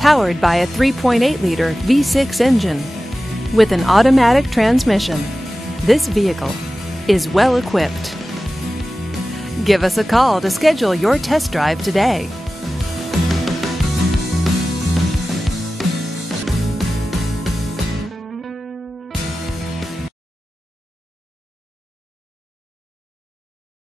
powered by a 3.8 liter V6 engine. With an automatic transmission, this vehicle is well equipped. Give us a call to schedule your test drive today.